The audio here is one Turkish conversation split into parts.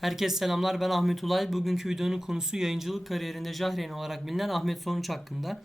Herkese selamlar ben Ahmet Ulay. Bugünkü videonun konusu yayıncılık kariyerinde Jahreyn olarak bilinen Ahmet Sonuç hakkında.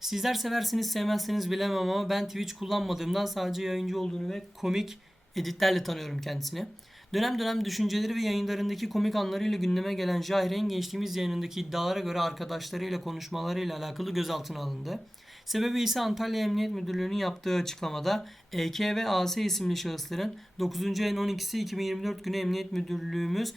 Sizler seversiniz sevmezseniz bilemem ama ben Twitch kullanmadığımdan sadece yayıncı olduğunu ve komik editlerle tanıyorum kendisini. Dönem dönem düşünceleri ve yayınlarındaki komik anlarıyla gündeme gelen Jahreyn geçtiğimiz yayınındaki iddialara göre arkadaşlarıyla konuşmalarıyla alakalı gözaltına alındı. Sebebi ise Antalya Emniyet Müdürlüğü'nün yaptığı açıklamada EK ve AS isimli şahısların 9. ayın 12'si 2024 günü Emniyet Müdürlüğümüz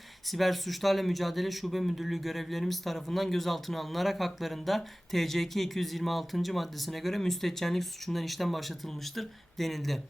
Siber Suçlarla Mücadele Şube Müdürlüğü görevlilerimiz tarafından gözaltına alınarak haklarında TCK 226. maddesine göre müstehcenlik suçundan işlem başlatılmıştır denildi.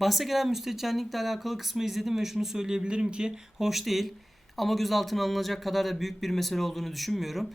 Bahse gelen müstehcenlikle alakalı kısmı izledim ve şunu söyleyebilirim ki hoş değil ama gözaltına alınacak kadar da büyük bir mesele olduğunu düşünmüyorum.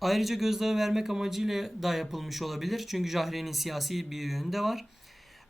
Ayrıca gözdağı vermek amacıyla da yapılmış olabilir. Çünkü Jahre'nin siyasi bir yönü de var.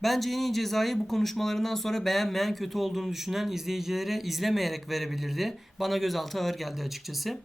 Bence en iyi cezayı bu konuşmalarından sonra beğenmeyen, kötü olduğunu düşünen izleyicilere izlemeyerek verebilirdi. Bana gözaltı ağır geldi açıkçası.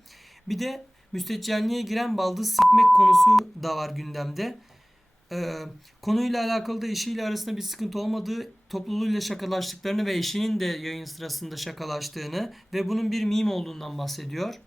Bir de müstehcenliğe giren baldız sikmek konusu da var gündemde. Ee, konuyla alakalı da eşiyle arasında bir sıkıntı olmadığı, topluluğuyla şakalaştıklarını ve eşinin de yayın sırasında şakalaştığını ve bunun bir meme olduğundan bahsediyor.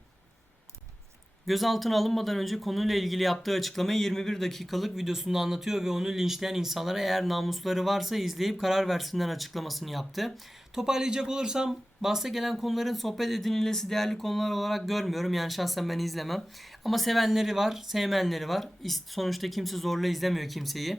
Gözaltına alınmadan önce konuyla ilgili yaptığı açıklamayı 21 dakikalık videosunda anlatıyor ve onu linçleyen insanlara eğer namusları varsa izleyip karar versinler açıklamasını yaptı. Toparlayacak olursam bahse gelen konuların sohbet edinilesi değerli konular olarak görmüyorum. Yani şahsen ben izlemem. Ama sevenleri var, sevmeyenleri var. Sonuçta kimse zorla izlemiyor kimseyi.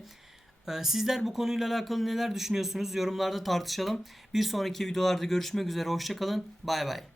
Ee, Sizler bu konuyla alakalı neler düşünüyorsunuz? Yorumlarda tartışalım. Bir sonraki videolarda görüşmek üzere. Hoşçakalın. Bay bay.